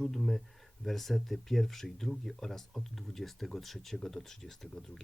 rozdział 7, wersety pierwszy i drugi oraz od 23 do 32.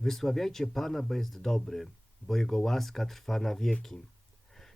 Wysławiajcie Pana, bo jest dobry, bo Jego łaska trwa na wieki.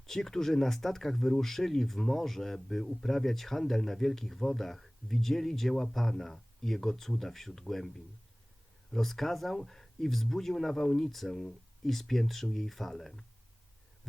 Ci, którzy na statkach wyruszyli w morze, by uprawiać handel na wielkich wodach, widzieli dzieła Pana i Jego cuda wśród głębin. Rozkazał i wzbudził nawałnicę i spiętrzył jej fale.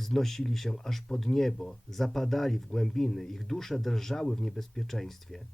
Wznosili się aż pod niebo, zapadali w głębiny, ich dusze drżały w niebezpieczeństwie.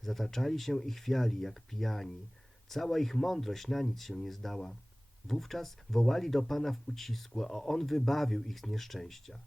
Zataczali się i chwiali jak pijani, cała ich mądrość na nic się nie zdała. Wówczas wołali do Pana w ucisku, a On wybawił ich z nieszczęścia.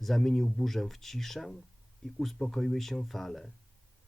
Zamienił burzę w ciszę i uspokoiły się fale.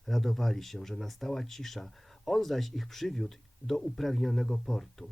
Radowali się, że nastała cisza, On zaś ich przywiódł do upragnionego portu.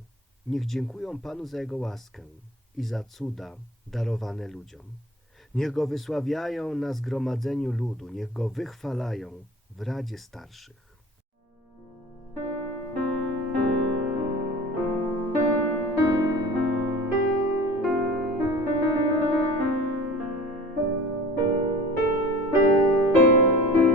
Niech dziękują Panu za Jego łaskę i za cuda darowane ludziom. Niech Go wysławiają na zgromadzeniu ludu, niech Go wychwalają w Radzie Starszych.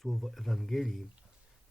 Słowo Ewangelii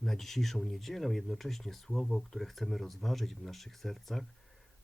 na dzisiejszą niedzielę, jednocześnie słowo, które chcemy rozważyć w naszych sercach,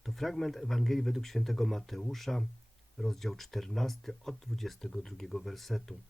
to fragment Ewangelii według świętego Mateusza, rozdział 14 od 22 wersetu.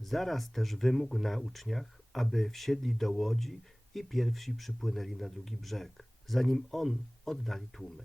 Zaraz też wymógł na uczniach, aby wsiedli do łodzi i pierwsi przypłynęli na drugi brzeg, zanim on oddali tłumy.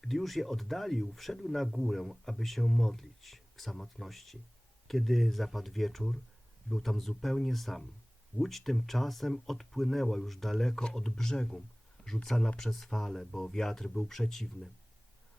Gdy już je oddalił, wszedł na górę, aby się modlić w samotności. Kiedy zapadł wieczór, był tam zupełnie sam. Łódź tymczasem odpłynęła już daleko od brzegu, rzucana przez fale, bo wiatr był przeciwny.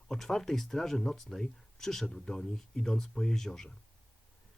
O czwartej straży nocnej przyszedł do nich, idąc po jeziorze.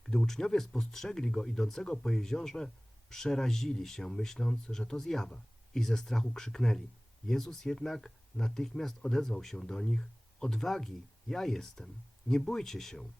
Gdy uczniowie spostrzegli go idącego po jeziorze, przerazili się, myśląc, że to zjawa, i ze strachu krzyknęli. Jezus jednak natychmiast odezwał się do nich: Odwagi, ja jestem, nie bójcie się.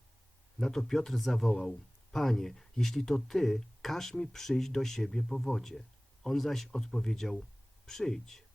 Na to Piotr zawołał: Panie, jeśli to ty, każ mi przyjść do siebie po wodzie. On zaś odpowiedział: Przyjdź.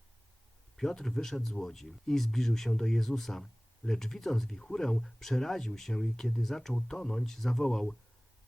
Piotr wyszedł z łodzi i zbliżył się do Jezusa, lecz widząc wichurę, przeraził się i kiedy zaczął tonąć, zawołał: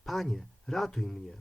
Panie, ratuj mnie.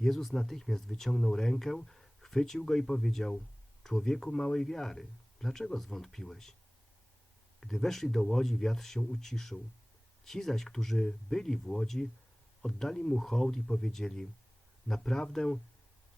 Jezus natychmiast wyciągnął rękę, chwycił go i powiedział: Człowieku małej wiary, dlaczego zwątpiłeś? Gdy weszli do łodzi, wiatr się uciszył. Ci zaś, którzy byli w łodzi, oddali mu hołd i powiedzieli: Naprawdę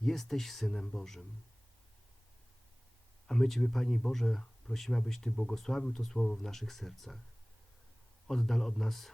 jesteś synem Bożym. A my Ciebie, Panie Boże, prosimy, abyś Ty błogosławił to słowo w naszych sercach. Oddal od nas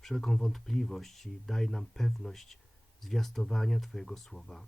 wszelką wątpliwość i daj nam pewność zwiastowania Twojego słowa.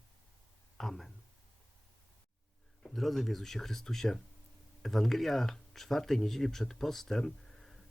Amen. Drodzy w Jezusie Chrystusie, Ewangelia czwartej niedzieli przed postem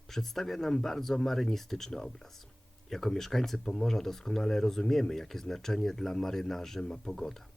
przedstawia nam bardzo marynistyczny obraz. Jako mieszkańcy Pomorza doskonale rozumiemy, jakie znaczenie dla marynarzy ma pogoda.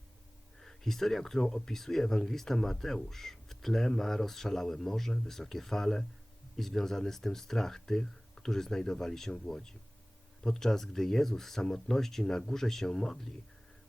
Historia, którą opisuje ewangelista Mateusz, w tle ma rozszalałe morze, wysokie fale i związany z tym strach tych, którzy znajdowali się w łodzi. Podczas gdy Jezus w samotności na górze się modli,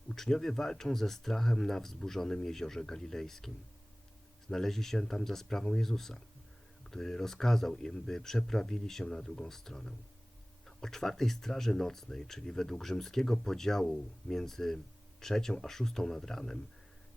uczniowie walczą ze strachem na wzburzonym jeziorze galilejskim. Znaleźli się tam za sprawą Jezusa, który rozkazał im, by przeprawili się na drugą stronę. O czwartej straży nocnej, czyli według rzymskiego podziału między trzecią a szóstą nad ranem,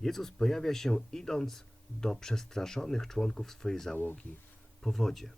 Jezus pojawia się idąc do przestraszonych członków swojej załogi po wodzie.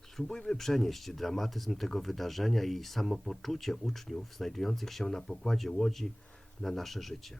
Spróbujmy przenieść dramatyzm tego wydarzenia i samopoczucie uczniów znajdujących się na pokładzie łodzi na nasze życie.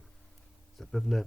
Zapewne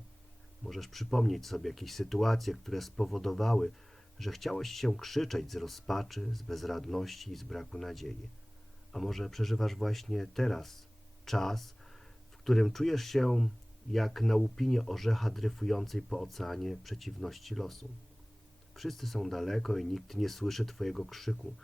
możesz przypomnieć sobie jakieś sytuacje, które spowodowały, że chciałeś się krzyczeć z rozpaczy, z bezradności i z braku nadziei. A może przeżywasz właśnie teraz czas, w którym czujesz się jak na łupinie orzecha dryfującej po oceanie przeciwności losu. Wszyscy są daleko i nikt nie słyszy Twojego krzyku.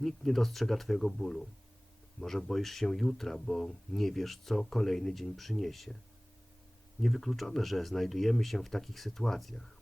Nikt nie dostrzega Twojego bólu. Może boisz się jutra, bo nie wiesz, co kolejny dzień przyniesie. Niewykluczone, że znajdujemy się w takich sytuacjach.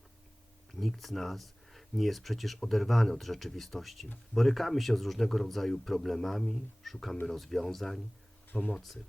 Nikt z nas nie jest przecież oderwany od rzeczywistości. Borykamy się z różnego rodzaju problemami, szukamy rozwiązań, pomocy.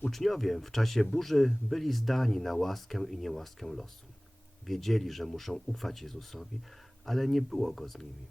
Uczniowie w czasie burzy byli zdani na łaskę i niełaskę losu. Wiedzieli, że muszą ufać Jezusowi, ale nie było go z nimi,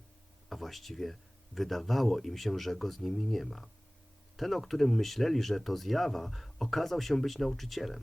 a właściwie wydawało im się, że go z nimi nie ma. Ten, o którym myśleli, że to zjawa, okazał się być nauczycielem,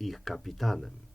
ich kapitanem.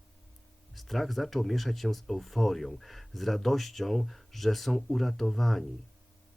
Strach zaczął mieszać się z euforią, z radością, że są uratowani,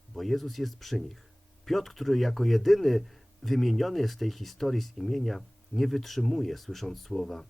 bo Jezus jest przy nich. Piotr, który jako jedyny wymieniony jest w tej historii z imienia, nie wytrzymuje, słysząc słowa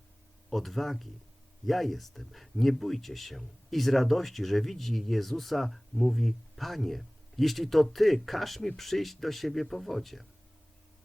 odwagi. Ja jestem, nie bójcie się. I z radości, że widzi Jezusa, mówi: Panie, jeśli to ty, każ mi przyjść do siebie po wodzie.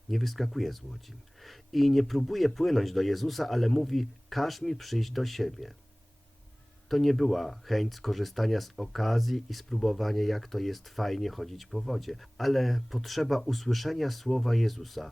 Nie wyskakuje z łodzi i nie próbuje płynąć do Jezusa, ale mówi: Każ mi przyjść do siebie. To nie była chęć skorzystania z okazji i spróbowania, jak to jest fajnie chodzić po wodzie, ale potrzeba usłyszenia słowa Jezusa: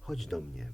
Chodź do mnie.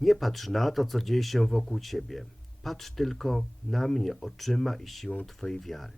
Nie patrz na to, co dzieje się wokół ciebie. Patrz tylko na mnie oczyma i siłą Twojej wiary.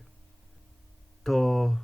To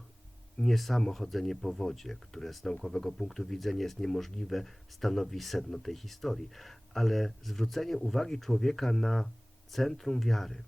nie samo chodzenie po wodzie, które z naukowego punktu widzenia jest niemożliwe, stanowi sedno tej historii, ale zwrócenie uwagi człowieka na centrum wiary,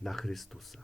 na Chrystusa.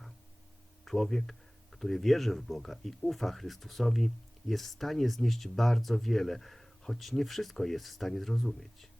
Człowiek, który wierzy w Boga i ufa Chrystusowi, jest w stanie znieść bardzo wiele, choć nie wszystko jest w stanie zrozumieć.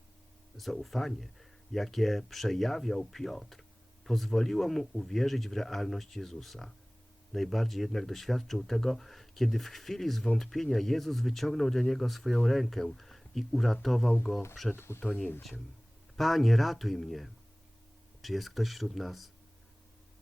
Zaufanie, jakie przejawiał Piotr, pozwoliło mu uwierzyć w realność Jezusa. Najbardziej jednak doświadczył tego, kiedy w chwili zwątpienia Jezus wyciągnął do niego swoją rękę i uratował go przed utonięciem. Panie, ratuj mnie! Czy jest ktoś wśród nas,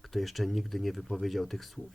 kto jeszcze nigdy nie wypowiedział tych słów?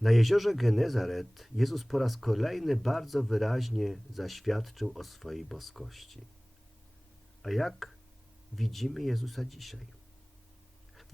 Na jeziorze Genezaret Jezus po raz kolejny bardzo wyraźnie zaświadczył o swojej boskości. A jak widzimy Jezusa dzisiaj?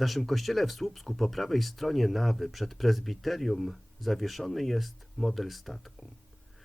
W naszym kościele w Słupsku po prawej stronie nawy przed prezbiterium zawieszony jest model statku.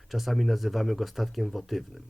Czasami nazywamy go statkiem wotywnym.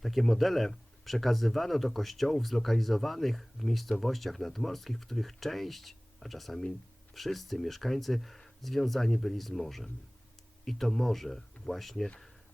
Takie modele przekazywano do kościołów zlokalizowanych w miejscowościach nadmorskich, w których część, a czasami wszyscy mieszkańcy związani byli z morzem. I to morze właśnie,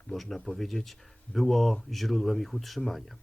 można powiedzieć, było źródłem ich utrzymania.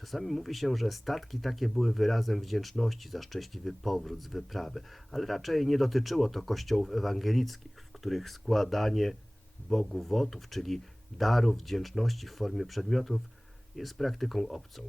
Czasami mówi się, że statki takie były wyrazem wdzięczności za szczęśliwy powrót z wyprawy, ale raczej nie dotyczyło to kościołów ewangelickich, w których składanie Bogu wotów, czyli darów wdzięczności w formie przedmiotów, jest praktyką obcą.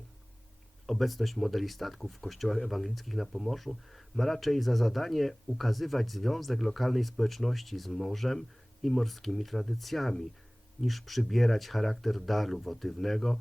Obecność modeli statków w kościołach ewangelickich na Pomorzu ma raczej za zadanie ukazywać związek lokalnej społeczności z morzem i morskimi tradycjami, niż przybierać charakter daru wotywnego,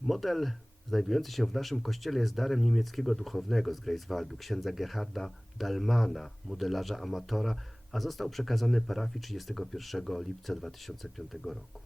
Model znajdujący się w naszym kościele jest darem niemieckiego duchownego z Greifswaldu, księdza Gerharda Dalmana, modelarza amatora, a został przekazany parafii 31 lipca 2005 roku.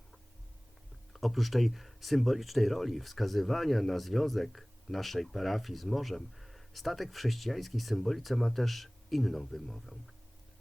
Oprócz tej symbolicznej roli wskazywania na związek naszej parafii z morzem, statek w chrześcijańskiej symbolice ma też inną wymowę.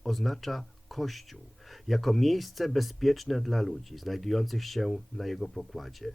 Oznacza Kościół jako miejsce bezpieczne dla ludzi znajdujących się na jego pokładzie,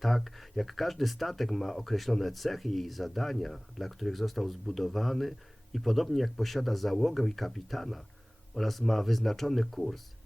tak jak każdy statek ma określone cechy i zadania, dla których został zbudowany i podobnie jak posiada załogę i kapitana oraz ma wyznaczony kurs,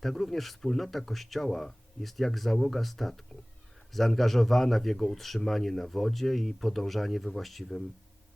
tak również wspólnota Kościoła jest jak załoga statku, zaangażowana w jego utrzymanie na wodzie i podążanie we właściwym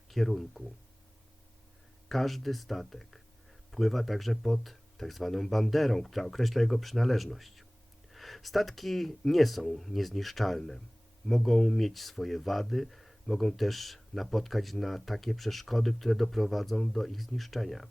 kierunku. Każdy statek pływa także pod tak zwaną banderą, która określa jego przynależność. Statki nie są niezniszczalne. Mogą mieć swoje wady, mogą też napotkać na takie przeszkody, które doprowadzą do ich zniszczenia.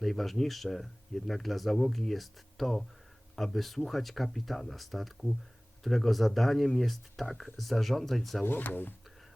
Najważniejsze jednak dla załogi jest to, aby słuchać kapitana statku, którego zadaniem jest tak zarządzać załogą,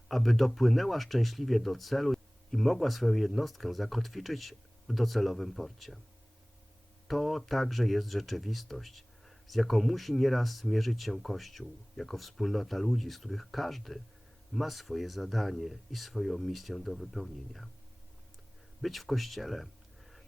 aby dopłynęła szczęśliwie do celu i mogła swoją jednostkę zakotwiczyć w docelowym porcie. To także jest rzeczywistość, z jaką musi nieraz zmierzyć się Kościół, jako wspólnota ludzi, z których każdy ma swoje zadanie i swoją misję do wypełnienia. Być w Kościele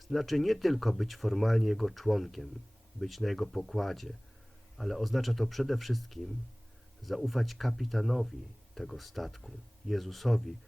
znaczy nie tylko być formalnie jego członkiem, być na jego pokładzie, ale oznacza to przede wszystkim zaufać kapitanowi tego statku, Jezusowi,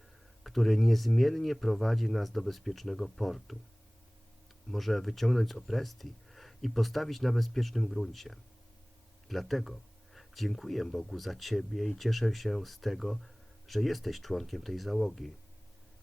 który niezmiennie prowadzi nas do bezpiecznego portu. Może wyciągnąć z opresji i postawić na bezpiecznym gruncie. Dlatego dziękuję Bogu za Ciebie i cieszę się z tego, że jesteś członkiem tej załogi,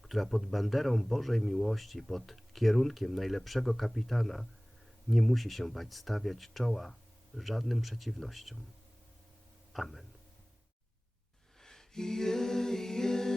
która pod banderą Bożej miłości, pod kierunkiem najlepszego kapitana, nie musi się bać stawiać czoła żadnym przeciwnościom. Amen. Nie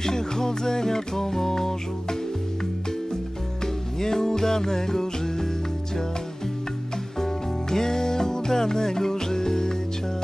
się chodzenia po morzu, nieudanego życia, nieudanego życia,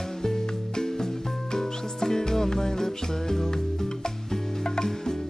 wszystkiego najlepszego,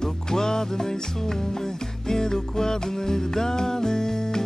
dokładnej sumy, niedokładnych danych,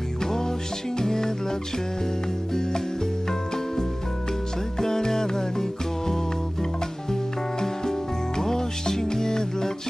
miłości nie dla ciebie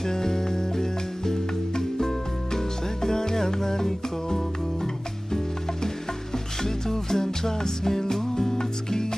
ciebie, czekania na nikogo. Przytul ten czas nieludzki,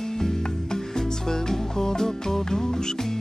swe ucho do poduszki,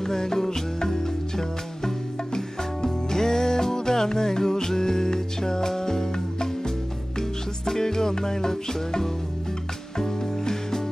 Nieudanego życia nieudanego życia, wszystkiego najlepszego,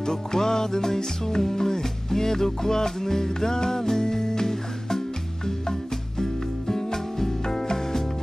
dokładnej sumy, niedokładnych danych,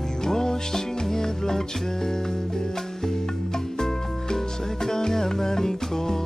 miłości nie dla ciebie, czekania na nikogo,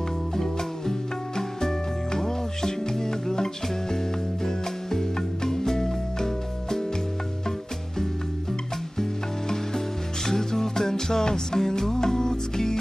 Czas nieludzki,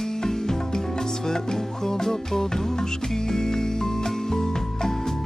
swe ucho do poduszki,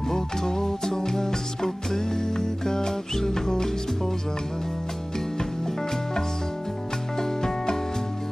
bo to, co nas spotyka, przychodzi spoza nas.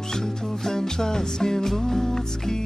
Przytul ten czas nieludzki,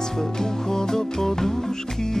swe ucho do poduszki,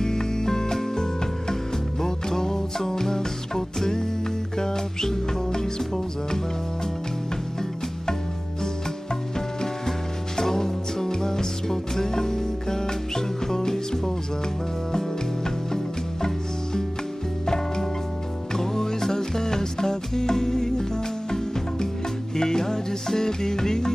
bo to, co nas spotyka,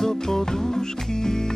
do poduszki,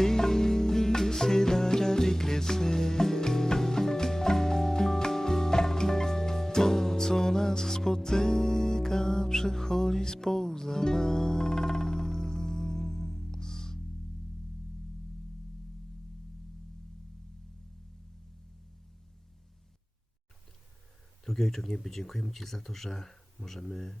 Drogi Ojcze w niebie, dziękujemy Ci za to, że możemy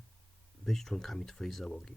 być członkami Twojej załogi.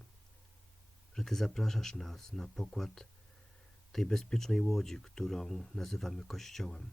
Że Ty zapraszasz nas na pokład tej bezpiecznej łodzi, którą nazywamy Kościołem.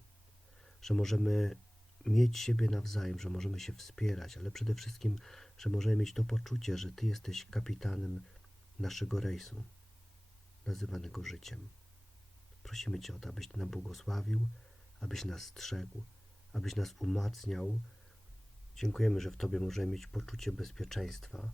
Że możemy mieć siebie nawzajem, że możemy się wspierać, ale przede wszystkim, że możemy mieć to poczucie, że Ty jesteś kapitanem naszego rejsu, nazywanego życiem. Prosimy Cię o to, abyś Ty nam błogosławił, abyś nas strzegł, abyś nas umacniał. Dziękujemy, że w Tobie możemy mieć poczucie bezpieczeństwa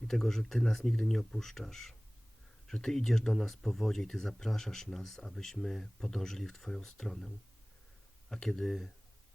i tego, że Ty nas nigdy nie opuszczasz, że Ty idziesz do nas po wodzie i Ty zapraszasz nas, abyśmy podążyli w Twoją stronę. A kiedy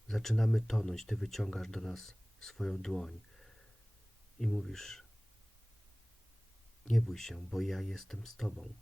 zaczynamy tonąć, Ty wyciągasz do nas swoją dłoń i mówisz: Nie bój się, bo ja jestem z Tobą.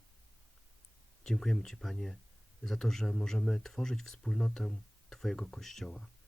Dziękujemy Ci, Panie, za to, że możemy tworzyć wspólnotę Twojego Kościoła.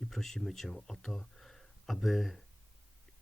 I prosimy Cię o to, aby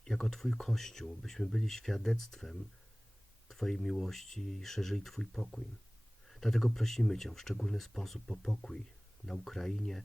jako Twój Kościół, byśmy byli świadectwem Twojej miłości i szerzyli Twój pokój. Dlatego prosimy Cię w szczególny sposób o pokój na Ukrainie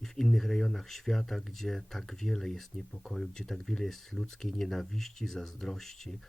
i w innych rejonach świata, gdzie tak wiele jest niepokoju, gdzie tak wiele jest ludzkiej nienawiści, zazdrości.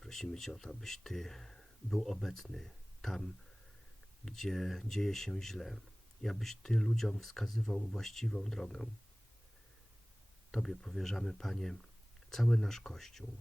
Prosimy Cię o to, abyś Ty był obecny tam, gdzie dzieje się źle i abyś Ty ludziom wskazywał właściwą drogę. Tobie powierzamy, Panie, cały nasz Kościół,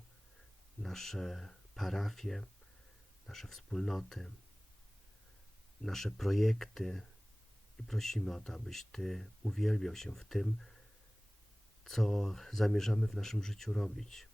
nasze parafie, nasze wspólnoty, nasze projekty i prosimy o to, abyś Ty uwielbiał się w tym, co zamierzamy w naszym życiu robić.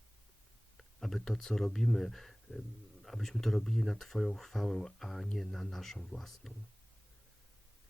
Aby to, co robimy, abyśmy to robili na Twoją chwałę, a nie na naszą własną.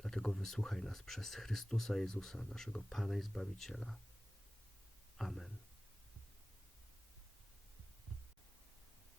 Dlatego wysłuchaj nas przez Chrystusa Jezusa, naszego Pana i Zbawiciela. Amen.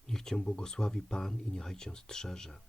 Niech Cię błogosławi Pan i niechaj Cię strzeże.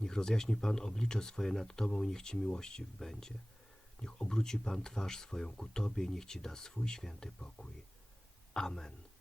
Niech rozjaśni Pan oblicze swoje nad Tobą i niech Ci miłościw będzie. Niech obróci Pan twarz swoją ku Tobie i niech Ci da swój święty pokój. Amen.